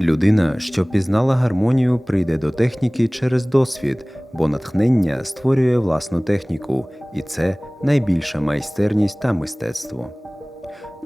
Людина, що пізнала гармонію, прийде до техніки через досвід, бо натхнення створює власну техніку, і це найбільша майстерність та мистецтво.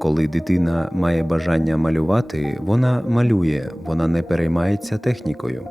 Коли дитина має бажання малювати, вона малює, вона не переймається технікою.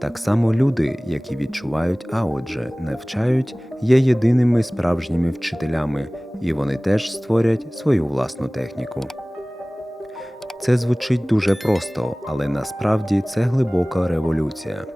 Так само люди, які відчувають, а отже, навчають, є єдиними справжніми вчителями, і вони теж створять свою власну техніку. Це звучить дуже просто, але насправді це глибока революція.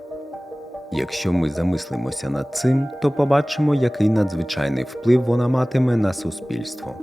Якщо ми замислимося над цим, то побачимо, який надзвичайний вплив вона матиме на суспільство.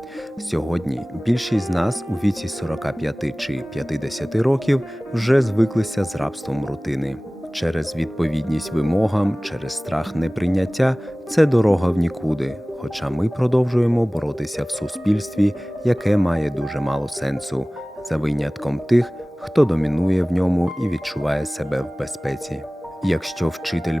Сьогодні більшість з нас у віці 45 чи 50 років вже звиклися з рабством рутини. Через відповідність вимогам, через страх неприйняття це дорога в нікуди. Хоча ми продовжуємо боротися в суспільстві, яке має дуже мало сенсу, за винятком тих, хто домінує в ньому і відчуває себе в безпеці. Якщо вчитель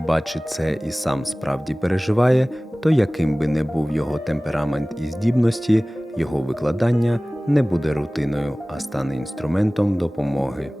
бачить це і сам справді переживає, то яким би не був його темперамент і здібності, його викладання не буде рутиною, а стане інструментом допомоги.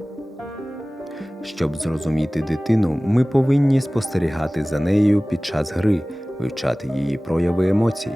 Щоб зрозуміти дитину, ми повинні спостерігати за нею під час гри, вивчати її прояви емоцій.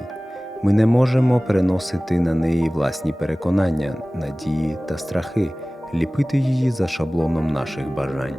Ми не можемо переносити на неї власні переконання, надії та страхи, ліпити її за шаблоном наших бажань.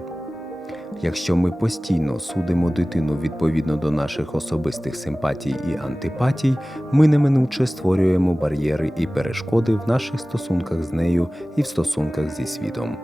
Якщо ми постійно судимо дитину відповідно до наших особистих симпатій і антипатій, ми неминуче створюємо бар'єри і перешкоди в наших стосунках з нею і в стосунках зі світом.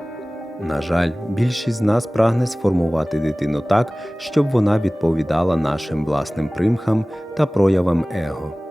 На жаль, більшість з нас прагне сформувати дитину так, щоб вона відповідала нашим власним примхам та проявам его.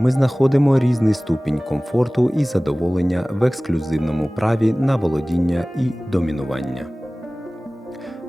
Ми знаходимо різний ступінь комфорту і задоволення в ексклюзивному праві на володіння і домінування.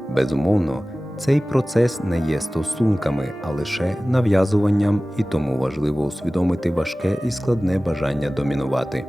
Безумовно, цей процес не є стосунками, а лише нав'язуванням, і тому важливо усвідомити важке і складне бажання домінувати.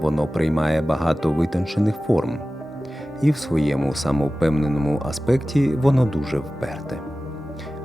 Воно приймає багато витончених форм, і в своєму самовпевненому аспекті воно дуже вперте.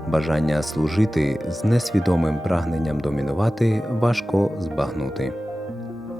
Бажання служити з несвідомим прагненням домінувати важко збагнути.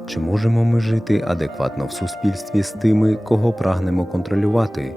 Чи можемо ми жити адекватно в суспільстві з тими, кого прагнемо контролювати?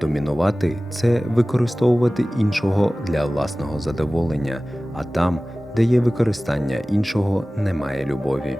Домінувати це використовувати іншого для власного задоволення, а там, де є використання іншого, немає любові.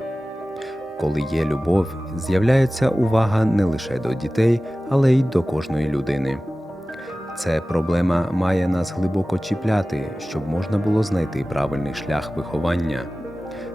Коли є любов, з'являється увага не лише до дітей, але й до кожної людини. Це проблема має нас глибоко чіпляти, щоб можна було знайти правильний шлях виховання.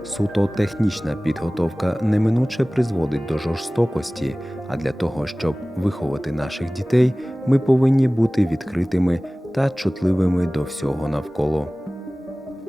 Суто технічна підготовка неминуче призводить до жорстокості, а для того, щоб виховати наших дітей, ми повинні бути відкритими та чутливими до всього навколо.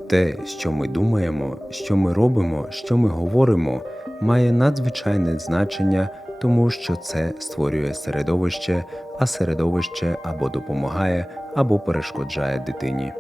Те, що ми думаємо, що ми робимо, що ми говоримо, має надзвичайне значення, тому що це створює середовище, а середовище або допомагає, або перешкоджає дитині.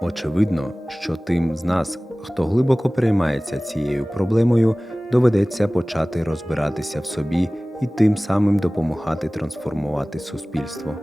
Очевидно, що тим з нас, хто глибоко переймається цією проблемою, доведеться почати розбиратися в собі і тим самим допомагати трансформувати суспільство.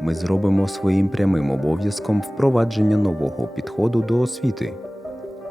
Ми зробимо своїм прямим обов'язком впровадження нового підходу до освіти.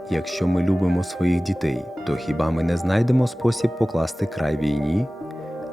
Якщо ми любимо своїх дітей, то хіба ми не знайдемо спосіб покласти край війні?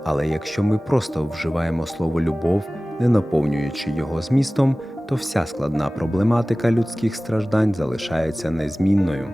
Але якщо ми просто вживаємо слово любов, не наповнюючи його змістом, то вся складна проблематика людських страждань залишається незмінною.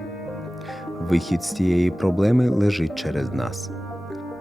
Вихід з цієї проблеми лежить через нас.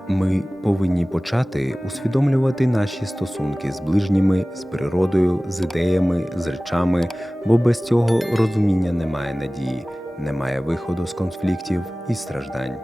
Ми повинні почати усвідомлювати наші стосунки з ближніми, з природою, з ідеями, з речами, бо без цього розуміння немає надії, немає виходу з конфліктів і страждань.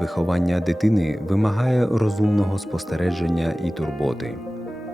Виховання дитини вимагає розумного спостереження і турботи.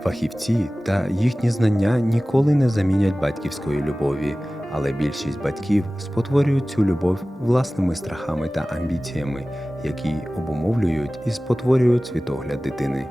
Фахівці та їхні знання ніколи не замінять батьківської любові, але більшість батьків спотворюють цю любов власними страхами та амбіціями, які обумовлюють і спотворюють світогляд дитини.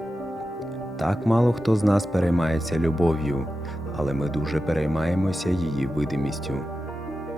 Так мало хто з нас переймається любов'ю, але ми дуже переймаємося її видимістю.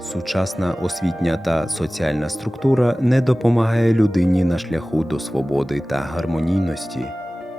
Сучасна освітня та соціальна структура не допомагає людині на шляху до свободи та гармонійності.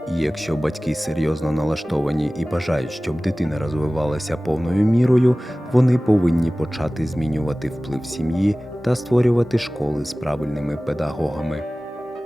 І якщо батьки серйозно налаштовані і бажають, щоб дитина розвивалася повною мірою, вони повинні почати змінювати вплив сім'ї та створювати школи з правильними педагогами.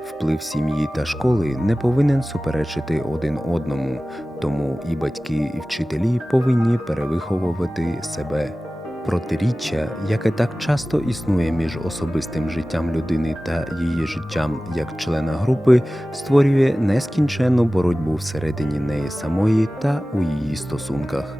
Вплив сім'ї та школи не повинен суперечити один одному, тому і батьки, і вчителі повинні перевиховувати себе. Протиріччя, яке так часто існує між особистим життям людини та її життям як члена групи, створює нескінченну боротьбу всередині неї самої та у її стосунках.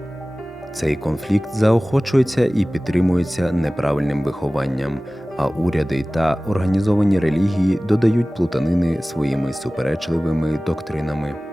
Цей конфлікт заохочується і підтримується неправильним вихованням, а уряди та організовані релігії додають плутанини своїми суперечливими доктринами.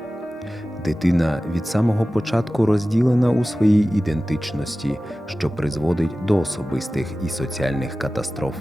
Дитина від самого початку розділена у своїй ідентичності, що призводить до особистих і соціальних катастроф.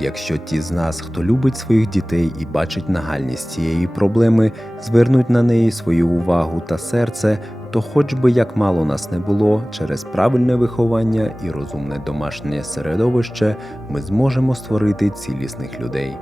Якщо ті з нас, хто любить своїх дітей і бачить нагальність цієї проблеми, звернуть на неї свою увагу та серце, то хоч би як мало нас не було, через правильне виховання і розумне домашнє середовище ми зможемо створити цілісних людей.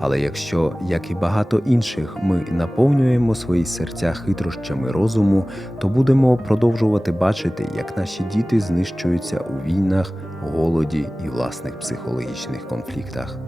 Але якщо, як і багато інших, ми наповнюємо свої серця хитрощами розуму, то будемо продовжувати бачити, як наші діти знищуються у війнах, голоді і власних психологічних конфліктах.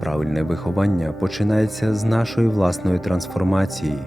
Правильне виховання починається з нашої власної трансформації.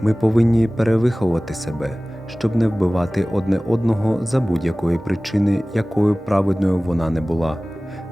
Ми повинні перевиховувати себе, щоб не вбивати одне одного за будь-якої причини, якою праведною вона не була,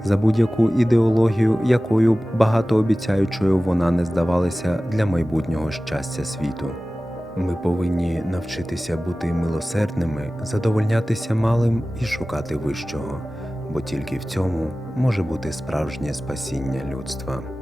за будь-яку ідеологію, якою б багатообіцяючою вона не здавалася для майбутнього щастя світу. Ми повинні навчитися бути милосердними, задовольнятися малим і шукати вищого, бо тільки в цьому може бути справжнє спасіння людства.